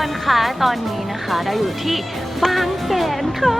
คนคะตอนนี้นะคะ เราอยู่ที่บางแสนค่ะ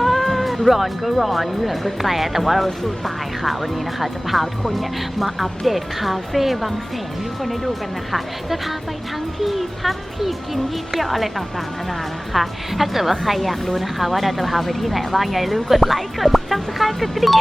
ร้อนก็ร้อนเหนื่อยก็แสแต่ว่าเราสู้ตายค่ะวันนี้นะคะ จะพาทุกคนเนี่ยมาอัปเดตคาเฟ่บางแสนให้ทุกคนได้ดูกันนะคะ จะพาไปทั้งที่พักที่กินที่เที่ยวอะไรต่างๆนานานะคะ ถ้าเกิดว่าใครอยากรู้นะคะ ว่าเราจะพาไปที่ไหนบ้างอย่าลืมกดไลค์กดซับสไครต์กดกระดิ่ง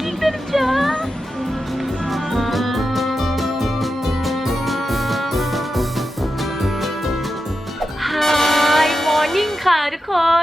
กิ๊งๆด้วยนะจ๊ะ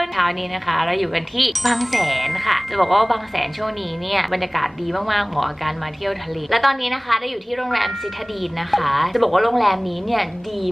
นเช้านี้นะคะ เราอยู่กันที่บางแสนค่ะ จะบอกว่าบางแสนช่วงนี้เนี่ยบรรยากาศดีมากๆเหมาะกับการมาเที่ยวทะเล และตอนนี้นะคะได้อยู่ที่โรงแรมซิทาดีนนะคะ จะบอกว่าโรงแรมนี้เนี่ยดี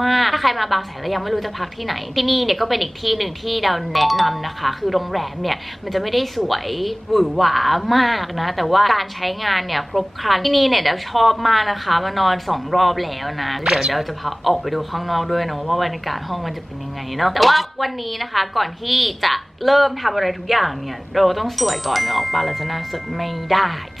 มากๆ ถ้าใครมาบางแสนแล้วยังไม่รู้จะพักที่ไหน ที่นี่เนี่ยก็เป็นอีกที่หนึ่งที่เราแนะนำนะคะ คือโรงแรมเนี่ยมันจะไม่ได้สวยหวือหวามากนะ แต่ว่าการใช้งานเนี่ยครบครันที่นี่เนี่ยเดี๋ยวชอบมากนะคะมานอนสองรอบแล้วนะ เดี๋ยวเราจะพาออกไปดูข้างนอกด้วยเนาะว่าบรรยากาศห้องมันจะเป็นยังไงเนาะแต่ว่าวันนี้นะคะก่อนที่จะเริ่มทำอะไรทุกอย่างเนี่ย เราต้องสวยก่อนเนาะออกปาเราจะน่าสดไม่ได้ จ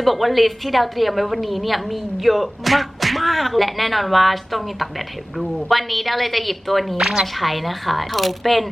ะบอกว่าลิสต์ที่ดาวเตรียมไว้วันนี้เนี่ยมีเยอะมาก ๆและแน่นอนว่าต้องมีตักแดดเทปรูวันนี้ดาเลยจะหยิบตัวนี้มาใช้นะคะ เขาเป็น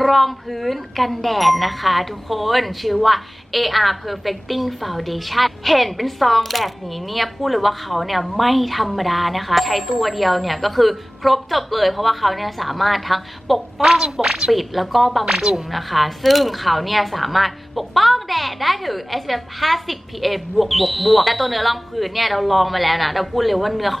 รองพื้นกันแดดนะคะ ทุกคนชื่อว่า AR Perfecting Foundation เห็นเป็นซองแบบนี้เนี่ยพูดเลยว่าเขาเนี่ยไม่ธรรมดานะคะ ใช้ตัวเดียวเนี่ยก็คือครบจบเลยเพราะว่าเขาเนี่ยสามารถทั้งปกป้องปกปิดแล้วก็บำรุงนะคะ ซึ่งเขาเนี่ยสามารถปกป้องแดดได้ถึง SPF 50 PA บวกบวกบวกและตัวเนื้อรองพื้นเนี่ยเราลองมาแล้วนะเราพูดเลยว่าเนื้อเข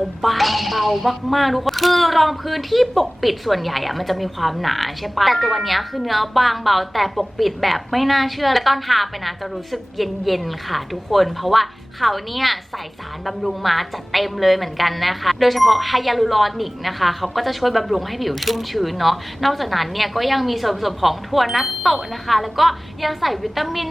าบางเบามากๆทุกคนคือรองพื้นที่ปกปิดส่วนใหญ่อะมันจะมีความหนาใช่ปะแต่ตัวเนี้ยคือเนื้อบางเบาแต่ปกปิดแบบไม่น่าเชื่อและตอนทาไปนะจะรู้สึกเย็นๆค่ะ ทุกคนเพราะว่า เขาเนี่ยใส่สารบำรุงมาจัดเต็มเลยเหมือนกันนะคะ โดยเฉพาะไฮยาลูรอนิกนะคะเขาก็จะช่วยบำรุงให้ผิวชุ่มชื้นเนาะนอกจากนั้นเนี่ยก็ยังมีส่วนผสมของถั่วนัตโตะนะคะ แล้วก็ยังใส่วิตามิน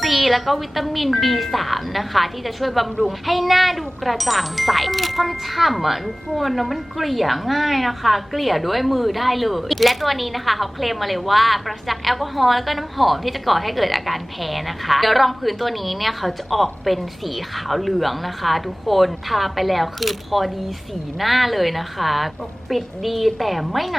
ซีแล้วก็วิตามิน B3 นะคะ ที่จะช่วยบำรุงให้หน้าดูกระจ่างใสมีความฉ่ำอะทุกคนแล้วมันเกลี่ยง่ายนะคะ เกลี่ยด้วยมือได้เลย และตัวนี้นะคะเขาเคลมมาเลยว่าปราศจากแอลกอฮอล์แล้วก็น้ำหอมที่จะก่อให้เกิดอาการแพ้นะคะเดี๋ยวรองพื้นตัวนี้เนี่ยเขาจะออกเป็นสีขาวเหลืองนะคะ ทุกคนทาไปแล้วคือพอดีสีหน้าเลยนะคะปกปิดดีแต่ไม่หน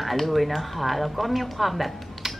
าเลยนะคะ แล้วก็มีความแบบ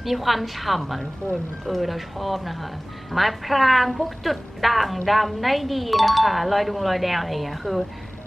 มีความฉ่ำอะทุกคน เออเราชอบนะคะมาพรางพวกจุดด่างดำได้ดีนะคะ รอยดุงรอยแดงอะไรอย่างเงี้ยคือ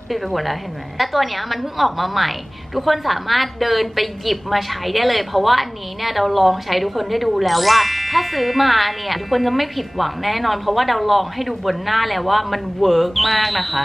ปิดไปหมดแล้วเห็นไหมแต่ตัวเนี้ยมันเพิ่งออกมาใหม่ ทุกคนสามารถเดินไปหยิบมาใช้ได้เลย เพราะว่าอันนี้เนี่ยเราลองใช้ทุกคนได้ดูแล้วว่า ถ้าซื้อมาเนี่ยทุกคนจะไม่ผิดหวังแน่นอน เพราะว่าเราลองให้ดูบนหน้าแล้วว่ามันเวิร์กมากนะคะ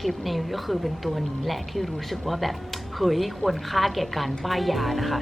คลิปนี้ก็คือเป็นตัวนี้แหละที่รู้สึกว่าแบบเฮ้ยควรค่าแก่การป้ายยานะคะ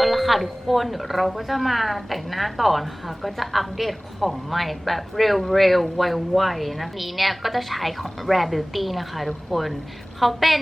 เอาละค่ะทุกคนเดี๋ยวเราก็จะมาแต่งหน้าต่อนะคะ ก็จะอัปเดตของใหม่แบบเร็วๆ ไวๆนะนี้เนี่ยก็จะใช้ของ Rare Beauty นะคะทุกคนเขาเป็น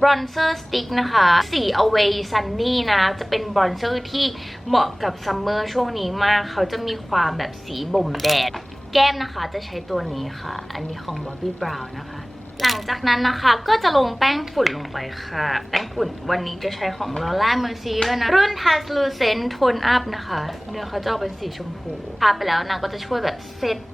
bronzer stick นะคะ สี Away Sunny นะ จะเป็น bronzer ที่เหมาะกับซัมเมอร์ช่วงนี้มาก เขาจะมีความแบบสีบ่มแดด แก้มนะคะจะใช้ตัวนี้ค่ะ อันนี้ของ Bobbi Brown นะคะ หลังจากนั้นนะคะก็จะลงแป้งฝุ่นลงไปค่ะ แป้งฝุ่นวันนี้จะใช้ของ Laura Mercier นะ รุ่น Translucent Tone Up นะคะ เนื้อเขาจะออกเป็นสีชมพูทาไปแล้วนางก็จะช่วยแบบเซต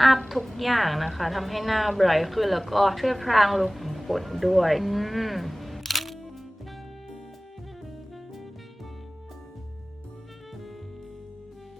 อัพทุกอย่างนะคะทำให้หน้าไบรท์ขึ้นแล้วก็ช่วยพรางรูขุมขนด้วยอืม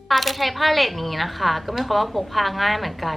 ปาจะใช้ผ้าเลดนี้นะคะ ก็ไม่ความว่าพกพาง่ายเหมือนกัน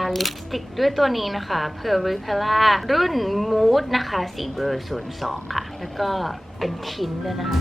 าลิปสติกด้วยตัวนี้นะคะ p e r i p e l a รุ่น Mood นะคะสีเบอร์ 02 ค่ะ แล้วก็เป็นทินด้วยนะคะ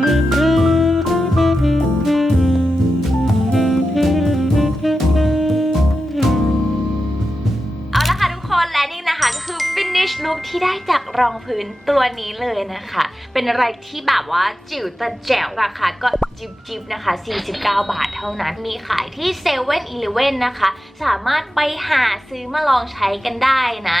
finish look ที่ได้จากรองพื้นตัวนี้เลยนะคะ เป็นอะไรที่แบบว่าจิ๋วแต่แจ๋วราคาก็จิบจิบๆนะคะ 49 บาทเท่านั้น มีขายที่7 e เ e ่ e อนะคะ สามารถไปหาซื้อมาลองใช้กันได้นะ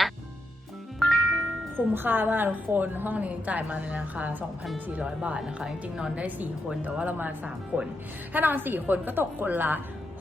คุ้มค่ามากทุกคน ห้องนี้จ่ายมาเลยนะคะ2,400 บาทนะคะ จริงๆ นอนได้ 4 คน แต่ว่าเรามา 3 คน ถ้านอน 4 คนก็ตกคนละ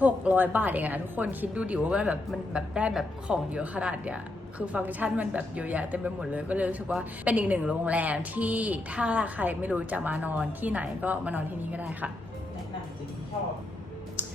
600 บาทเองอะทุกคนคิดดูดิว่าแบบมันแบบได้แบบของเยอะขนาดเนี้ย คือฟังก์ชันมันแบบเยอะแยะเต็มไปหมดเลย ก็เลยรู้สึกว่าเป็นอีกหนึ่งโรงแรมที่ถ้าใครไม่รู้จะมานอนที่ไหนก็มานอนที่นี่ก็ได้ค่ะแนะนำจริงชอบ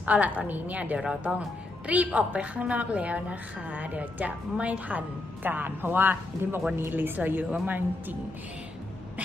เอาล่ะตอนนี้เนี่ยเดี๋ยวเราต้องรีบออกไปข้างนอกแล้วนะคะ เดี๋ยวจะไม่ทันการ เพราะว่าอย่างที่บอกวันนี้ลิสต์เราเยอะมากๆจริงๆไป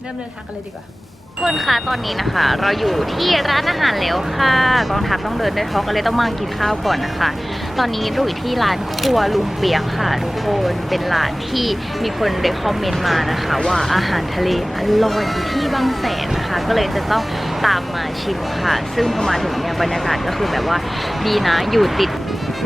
เริ่มเดินทางกันเลยดีกว่าทุก คนคะตอนนี้นะคะ เราอยู่ที่ร้านอาหารแล้วค่ะกองทัพต้องเดินด้วยท้องก็เลยต้องมากินข้าวก่อนนะคะ ตอนนี้เราอยู่ที่ร้านครัวลุงเปียกค่ะ ทุกคนเป็นร้านที่มีคนได้คอมเมนต์มานะคะ ว่าอาหารทะเลอร่อยอยู่ที่บางแสนนะคะ ก็เลยจะต้องตามมาชิมค่ะ ซึ่งพอมาถึงเนี่ยบรรยากาศก็คือแบบว่าดีนะอยู่ติด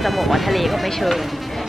จะบอกว่าทะเลก็ไม่เชิง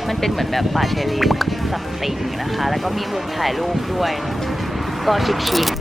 มันเป็นเหมือนแบบป่าชายเลนสัมติงนะคะ แล้วก็มีมุมถ่ายรูปด้วย ก็ชิคๆ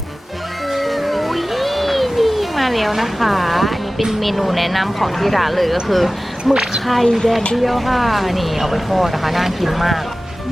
มาแล้วนะคะ อันนี้เป็นเมนูแนะนำของที่ร้านเลยก็คือหมึกไข่แดดเดียวค่ะ นี่เอาไปทอดนะคะน่ากินมาก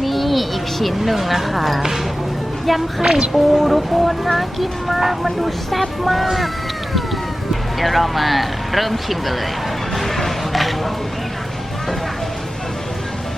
นี่อีกชิ้นหนึ่งนะคะยำไข่ปูทุกคนน่ากินมาก มันดูแซ่บมาก เดี๋ยวเรามาเริ่มชิมกันเลย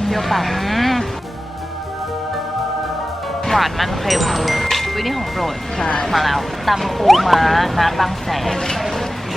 เดี๋ยวปังหวานมันเค็ม วินี่ของโปรดค่ะ มาแล้วตำปูม้าร้านบางแสนอื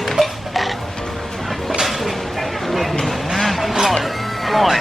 มอร่อยอร่อย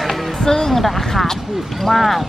ซึ่งราคาถูกมาก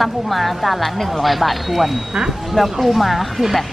ตำปูม้าจานละ 100 บาททวนฮะแล้วปูม้าคือแบบ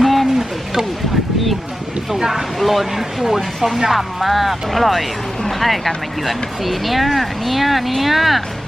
แน่นตุกอิ่มตุกล้นคูณส้มตำมาก อร่อยคุ้มค่ากับการมาเยือนสีเนี่ยเนี่ยเนี่ย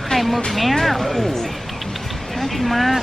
ไข่หมึกเนี่ยโอ้โหน่ากินมาก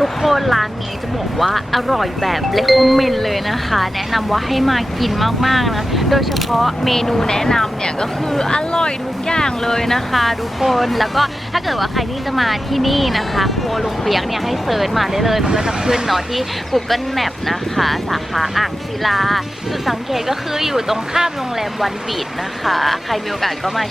ทุกคนร้านนี้จะบอกว่าอร่อยแบบเลคอมเมนเลยนะคะ แนะนำว่าให้มากินมากๆนะ โดยเฉพาะเมนูแนะนำเนี่ยก็คืออร่อยทุกอย่างเลยนะคะทุกคนแล้วก็ถ้าเกิดว่าใครที่จะมาที่นี่นะคะครัวลุงเปียกเนี่ยให้เซิร์ชมาได้เลยมันก็จะขึ้นเนาะที่ Google Map นะคะ สาขาอ่างศิลาจุดสังเกตก็คืออยู่ตรงข้ามโรงแรมวันบีดนะคะ ใครมีโอกาสก็มา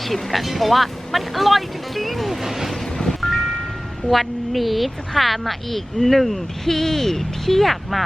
ชิมกัน เพราะว่ามันอร่อยจริงๆวัน นี้จะพามาอีกหนึ่งที่ที่อยากมา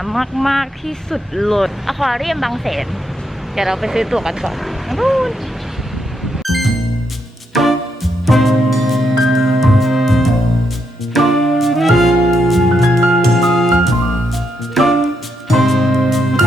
มาก ๆที่สุดเลยอควาเรียมบางแสน เดี๋ยวเราไปซื้อตั๋วกันก่อนนู่น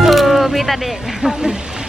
คือมีแต่เด็ก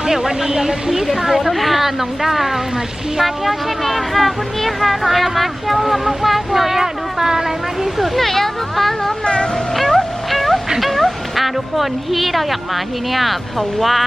เดี๋ยววันนี้พี่ชายจะพาน้องดาวมาเที่ยวมาเที่ยวใช่ไหมคะคุณพี่คะหนูอยากมาเที่ยวมากมากๆเลยอยากดูปลาอะไรมากที่สุดหนูอยากดูปลาโลมาเอ้าเอ้าเอ้าอะทุกคนที่เราอยากมาที่เนี่ยเพราะว่า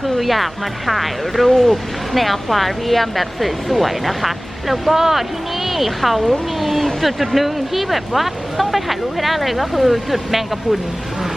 คืออยากมาถ่ายรูปในอควาเรียมแบบสวยๆนะคะ แล้วก็ที่นี่เขามีจุดจุดๆหนึ่งที่แบบว่าต้องไปถ่ายรูปให้ได้เลยก็คือจุดแมงกะพรุน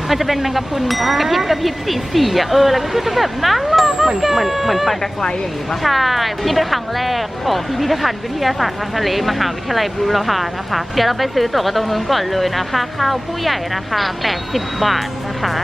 มันจะเป็นแมงกะพรุนกระพริบกระพริบสีสีๆอะเออแล้วก็คือจะแบบน่ารัก เหมือนเหมือนเหมือนไปแบ็คไลท์อย่างนี้ปะใช่ นี่เป็นครั้งแรกของพิพิธภัณฑ์วิทยาศาสตร์ทางทะเลมหาวิทยาลัยบูรพานะคะ เดี๋ยวเราไปซื้อตั๋วกันตรงนู้นก่อนเลยนะค่าเข้าผู้ใหญ่นะคะ 80 บาทนะคะ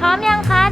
พร้อมยังคะ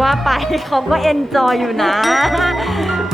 ว่าไปเขาก็เอนจอยอยู่นะ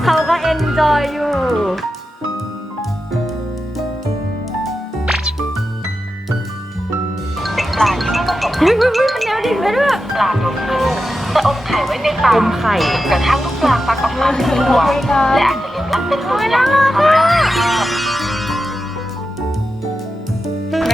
เขาก็เอนจอยอยู่เฮ้ยเฮ้ยเฮ้ยมันแนวดิ่งไปด้วยปลาตัวผู้จะอมไข่ไว้ในปากอมไข่กระทั่งลูกปลาฟักออกมาเป็นตัวและอาจจะเลี้ยงลักเป็นลูกอย่างมีความรัก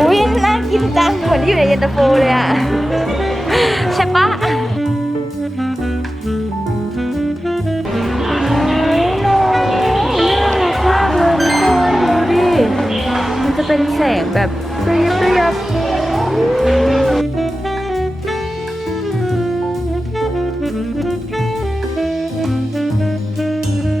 อุ้ยน่ากินจังเหมือนที่อยู่ในเย็นตาโฟเลยอะ งแบบระยิบระยับ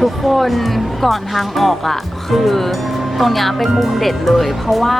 ทุกคนก่อนทางออกอะ่ะ คือตรงนี้เป็นมุมเด็ดเลย เพราะว่า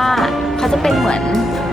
เขาจะเป็นเหมือน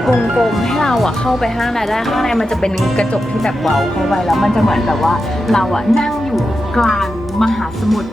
วงกลมให้เราอะเข้าไปข้างในได้ข้างในมันจะเป็นกระจกที่แบบเว้าเข้าไปแล้วมันจะเหมือนแบบว่าเราอะนั่งอยู่กลาง มหาสมุทร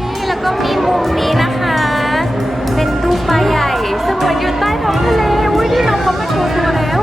นี่แล้วก็มีมุมนี้นะคะ เป็นตู้ปลาใหญ่สมุนอยู่ใต้ท้องทะเลอุ้ยที่น้องเขามาโชว์ตัวแล้ว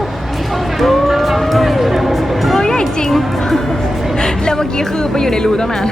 ตัวใหญ่จริง แล้วเมื่อกี้คือไปอยู่ในรูตั้งนาน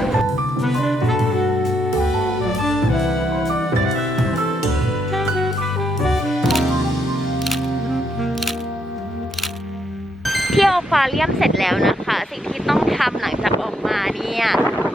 เที่ยวฟาเรียมเสร็จแล้วนะคะ สิ่งที่ต้องทำหลังจากออกมาเนี่ย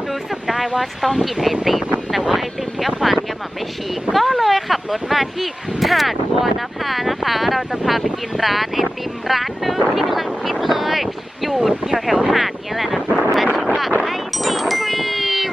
รู้สึกได้ว่าจะต้องกินไอติม แต่ว่าไอติมที่อควาเรียมอะไม่ชีกก็เลยขับรถมาที่หาดวอนภานะคะ เราจะพาไปกินร้านไอติมร้านนึงที่กำลังคิดเลย อยู่แถวแถวหาดเนี้แหละนะคะร้านชื่อว่าไอซีครีม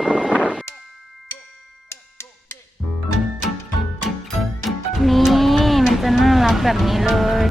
นี่มันจะน่ารักแบบนี้เลย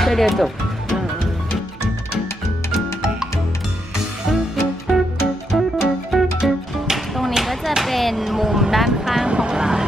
เพื่อเดียวจบ เป็นมุมด้านข้างของร้าน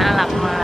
น่ารักมาก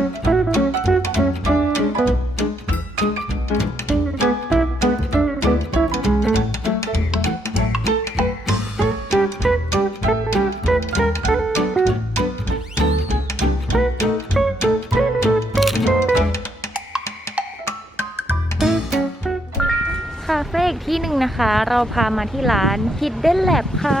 นะคะ เราพามาที่ร้าน Hidden Lab ค่ะ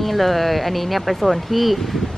นี่เลย อันนี้เนี่ยเป็นโซนที่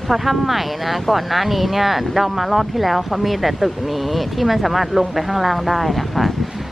เขาทำใหม่นะ ก่อนหน้านี้เนี่ยเรามารอบที่แล้วเขามีแต่ตึกนี้ที่มันสามารถลงไปข้างล่างได้นะคะ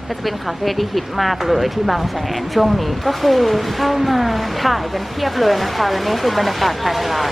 ก็จะเป็นคาเฟ่ที่ฮิตมากเลยที่บางแสนช่วงนี้ก็คือเข้ามาถ่ายกันเทียบเลยนะคะและนี่คือบรรยากาศภายในร้าน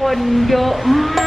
คนเยอะมาก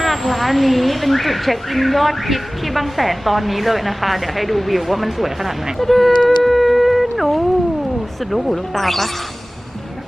านนี้เป็นจุดเช็คอินยอดฮิตที่บางแสนตอนนี้เลยนะคะ เดี๋ยวให้ดูวิวว่ามันสวยขนาดไหนโอ้สุดลูกหูลูกตาปะ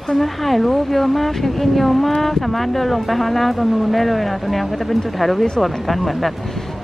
คนมาถ่ายรูปเยอะมากเช็คอินเยอะมาก สามารถเดินลงไปข้างล่างตรงนู้นได้เลยนะตรงนี้ก็จะเป็นจุดถ่ายรูปที่สวยเหมือนกันเหมือนแบบ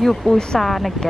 อยู่ปูซานนะแก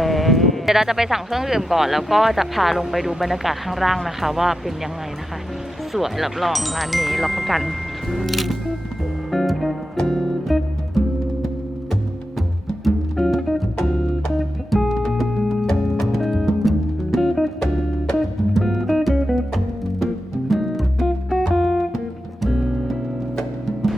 เดี๋ยวเราจะไปสั่งเครื่องดื่มก่อน แล้วก็จะพาลงไปดูบรรยากาศข้างล่างนะคะ ว่าเป็นยังไงนะคะ สวยรับรองร้านนี้รับประกันนี่เ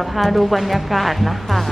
ยวพาดูบรรยากาศนะคะ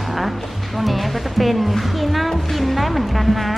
ตรงนี้ก็จะเป็นที่นั่งกินได้เหมือนกันนะ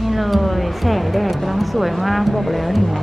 นี่เลยแสงแดดกำลังสวยมากบอกแล้วเห็นไหม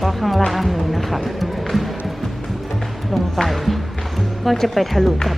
ก็ข้างล่างนี้นะคะ ลงไป ก็จะไปทะลุกับ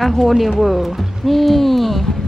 อาโฮนิเวิลนี่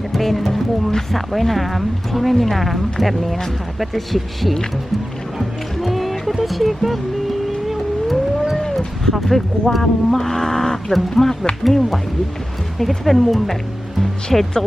จะเป็นมุมสระว่ายน้ำที่ไม่มีน้ำแบบนี้นะคะ ก็จะชิคชิคๆนี่ก็จะชิคแบบ คาเฟ่กว้างมากแบบมากแบบไม่ไหว นี่ก็จะเป็นมุมแบบเชจู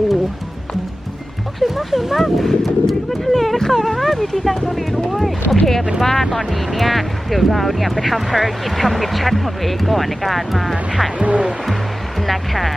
โอเคมากสวยมากนี่ก็เป็นทะเลนะคะมีที่นั่งตรงนี้ด้วย โอเคเอาเป็นว่าตอนนี้เนี่ย เดี๋ยวเราเนี่ยไปทำภารกิจทำมิชชั่นของตัวเองก่อนในการมาถ่ายรูปนะคะ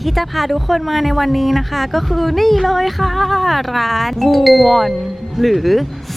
ที่จะพาทุกคนมาในวันนี้นะคะ ก็คือนี่เลยค่ะ ร้านวูวอนหรือ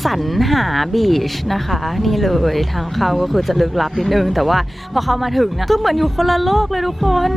สันหาบีชนะคะ นี่เลยทางเข้าก็คือจะลึกลับนิดนึง แต่ว่าพอเข้ามาถึงนะคือเหมือนอยู่คนละโลกเลยทุกคน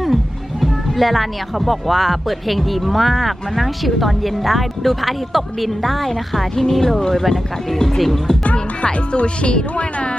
และร้านเนี้ยเขาบอกว่าเปิดเพลงดีมาก มานั่งชิลตอนเย็นได้ ดูพระอาทิตย์ตกดินได้นะคะ ที่นี่เลยบรรยากาศดีจริงมีขายซูชิด้วยนะ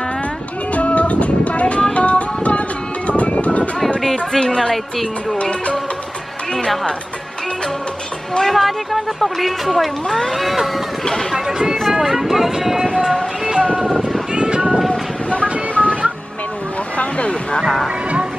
วิวดีจริงอะไรจริงดู นี่นะคะโอ้ยพระอาทิตย์กำลังจะตกดินสวยมาก สวยมากเมนูเครื่องดื่มนะคะ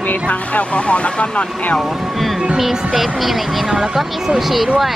มีทั้งแอลกอฮอล์แล้วก็นอนแอลอืมมีสเต็กมีอะไรอย่างงี้เนาะแล้วก็มีซูชิด้วย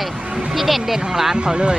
ที่เด่นๆของร้านเขาเลย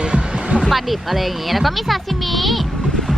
พวกปลาดิบอะไรอย่างงี้แล้วก็มีซาซิมิ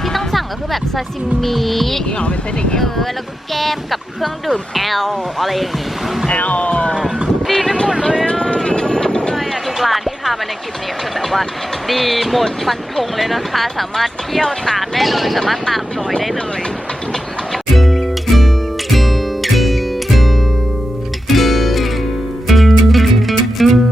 ที่ต้องสั่งก็คือแบบซาซิมิอย่างนี้เหรอเป็นเส้นอย่างเอนี้เหรออแล้วก็แก้มกับเครื่องดื่มแอลอะไรอย่างงี้แอล ดีไปหมดเลยอะใช่อะทุกร้านที่พาามาในคลิปนี้คือแบบว่า ดีหมดฟันธงเลยนะคะ สามารถเที่ยวตามได้เลย สามารถตามรอยได้เลย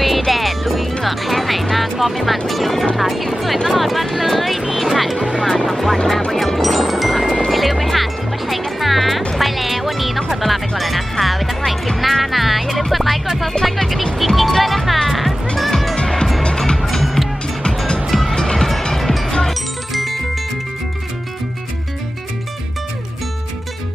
ุยแดดลุยเหงื่อแค่ไหนหน้าก็ไม่มันไม่เยอะนะคะผิวสวยตลอดวันเลยนี่ถ่ายรูปมาทั้งวันหน้าก็ยังไม่เยค่ะอย่าลืมไปหาซื้อมาใช้กันนะ ไปแล้ววันนี้ต้องขอตลาไปก่อนแล้วนะคะไว้ตั้งไหนคลิปหน้านะอย่าลืมกดไลค์กดซับสไครต์กดกระดิ่ง